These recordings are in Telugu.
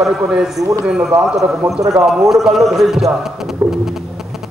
కనుకునే శివుడు నిన్ను గాంచులకు ముంచులుగా మూడు కళ్ళు ధరించాను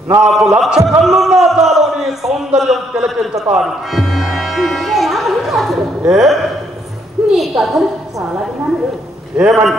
నాకు లక్ష కళ్ళున్నా చాలు నీ సౌందర్యం తిలకించటానికి. నీవేనా మహిషాసుడు? ఏ? నీ కథలు చాలా విన్నాను. ఏమని?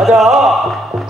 అదా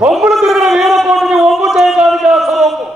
కొమ్ములు తిరిగిన వీరకోటిని ఒమ్ము చేయడానికి స్వరూపం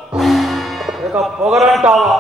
ఇక పొగరంటావా?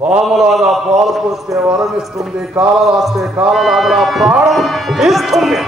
పాములాగా పాలు పోస్తే వరం ఇస్తుంది. కాల రాస్తే కాలలాగా ప్రాణం ఇస్తుంది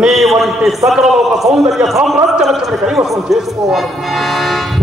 నీ వంటి సకల ఒక సౌందర్య సామ్రాజ్య లక్ష్మిని కైవసం చేసుకోవాలి.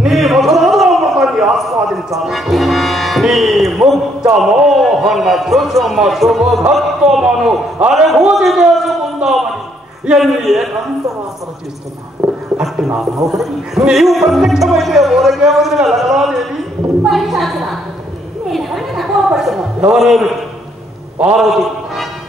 నీ మధురామృతాన్ని ఆస్వాదించాలి. నీ ముక్త మోహన సుషమ శుభభక్తమను అనుభూతి చేసుకుందామని ఎన్ని ఏకాంత వాసన చేస్తున్నా నీవు ప్రత్యక్షమైతే ఊరకే వదిలి వెళ్ళగలాదేవి పార్వతి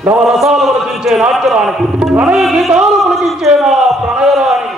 నవరసాలు పలికించే నాట్యరాణి ప్రణయ గీతాలు పలికించే నా ప్రణయరాణి.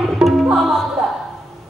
కామాకుడా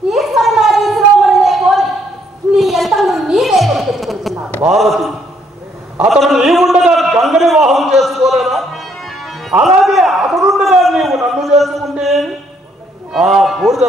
ఈశ్వరనాథ నీ పార్వతి అతడు నీవుండగా గంగ వివాహం చేసుకోలేదా అలాగే అతడుండగా నీవు నన్ను చేసుకుంటే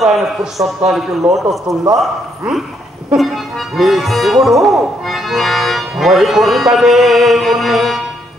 ఆయన పురుషత్వానికి లోటు వస్తుందా మీ శివుడు వైకుంఠదేవుని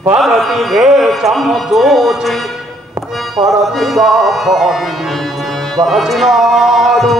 పరతి వేషము దోచి పరతిగా భావిని బలచినాడు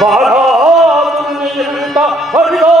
బాధాతుని హరిగా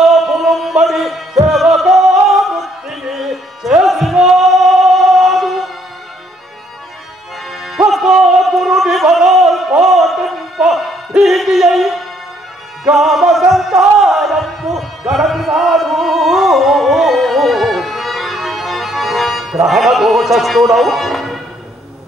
గ్రహణ దోషస్థుడౌ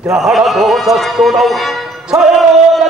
గ్రహణ దోషస్థుడౌ క్షయరోగ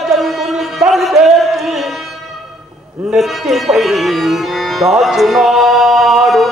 నెత్తిపై దాచినాడు.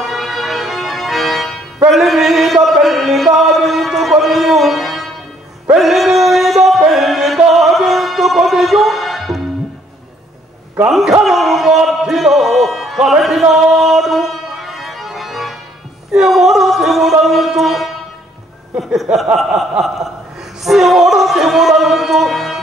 పెళ్ళి మీద పెళ్ళి కావించుకొని పెళ్ళి మీద పెళ్ళి కావించుకొని గంగనం వార్ధిలో కలటినాడు. ఎవడు శివుడంతు 세월은 세월한 도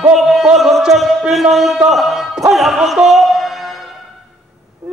곧바로 잡히난다. 파야고도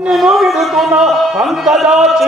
내 놈이도 또나 반가자지.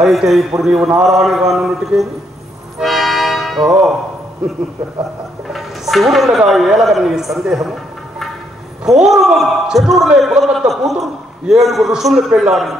అయితే ఇప్పుడు నీవు నారాయణగా నుండికేది ఓ. శివుడుండగా ఏలగని నీ సందేహము? పూర్వం చతురులే కులపెద్ద కూతురు ఏడుగురు ఋషుల్ని పెళ్ళాడు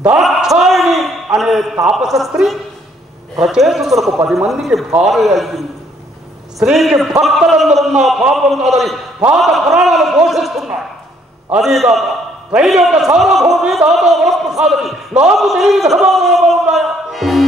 దాక్షాయణి అనే తాపస స్త్రీ ప్రచేతులకు పది మందికి భార్య అయ్యింది. స్త్రీకి భక్తులందరున్న పాపం కాదని పాత పురాణాలు ఘోషిస్తున్నాయి అదీగాక త్రైలోక సార్వభౌమి దాత వరప్రసాదని నాకు తెలియని ధర్మాలు ఉన్నాయా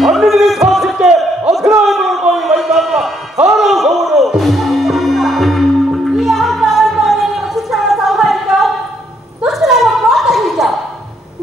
అన్నిటినీ శాసించే సార్వభౌముడు. ఈ ప్రోత్సహించావు.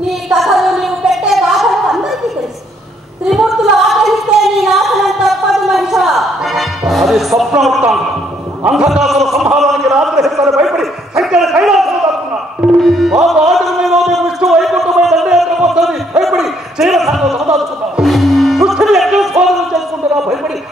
నీ కథలు నీవు పెట్టే బాధలు అందరికీ తెలుసు. త్రిమూర్తులు ఆగ్రహిస్తే నీ నాశనం తప్పదు మనిష అది స్వప్న వృత్తాంతం అంధకాసుల సంహారానికి ఆగ్రహిస్తాను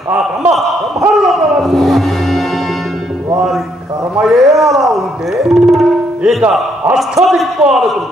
ఆ బ్రహ్మ బ్రహ్మాండంలో. వారి కర్మయే అలా ఉంటే ఇక అష్టదిక్పాలకులు.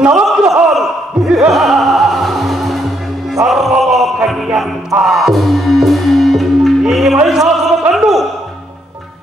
నవగ్రహాలు. సర్వలోకన్యంత. ఈ మహిషాసుల కన్ను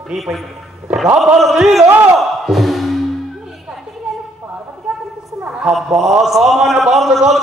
నీపై అబ్బా సామాన్య భారత కాదు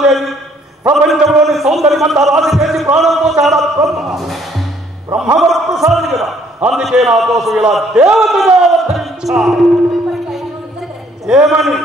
ప్రపంచంలోని సౌందర్యమంతా రాసి చేసి ప్రాణంతో పోసాడా బ్రహ్మ. బ్రహ్మవర ప్రసాది కదా అందుకే నా కోసం ఇలా దేవతగా అవతరించా ఇప్పటికైనా నువ్వు ఏమని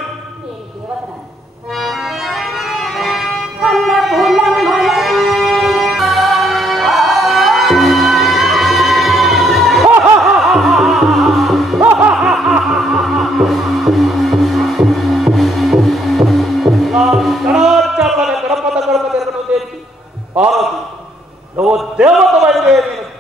నువ్వు దేవతమైతే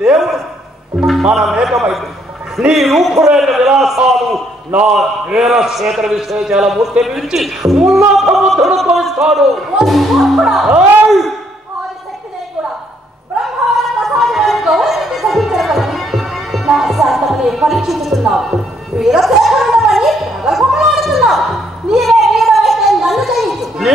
దేవుడు మన మేకమైతే నీ రూపుడైన విలాసాలు నా వేర క్షేత్ర విశేషాల మూర్తి నుంచి ముల్లోకముద్ధుడు ఇస్తాడు ఓ మూర్ఖుడా!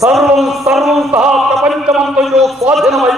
సర్వం సర్వం సహా ప్రపంచమంతయో స్వాధీనమై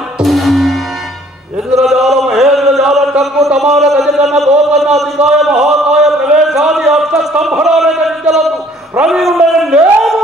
ఇంద్రజాలం హేంద్రజాల టక్కు టమాల గజగన్న గోకన్న దిగాయ మహాకాయ ప్రవేశాది అష్ట స్తంభరాల విద్యలకు ప్రవీణుడైన నేను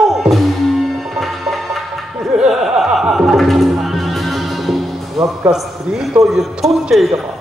ఒక్క స్త్రీతో యుద్ధం చేయడమా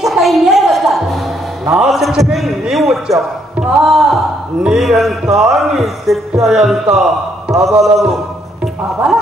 శిక్షకై నేను వచ్చాను నా శిక్షకై నీవు వచ్చావు. నీవెంత నీ శిక్ష ఎంత? అబలవు అవనా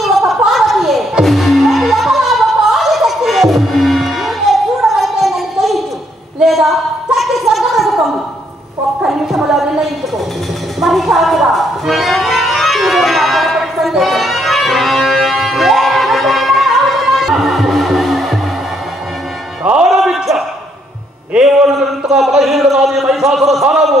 కాదు ఈ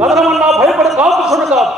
కదలమన్నా భయపడి కాపుసుడు కాదు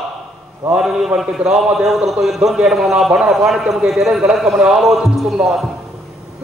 కానీ వంటి గ్రామ దేవతలతో యుద్ధం చేయడం నా బణ పాణిత్యంకి తెలియగలకమని ఆలోచిస్తున్నాను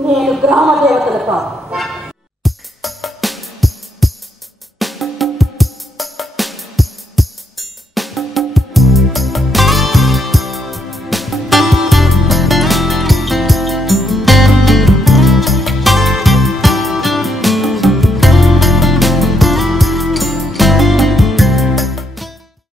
నేను గ్రామ దేవతలు కాదు.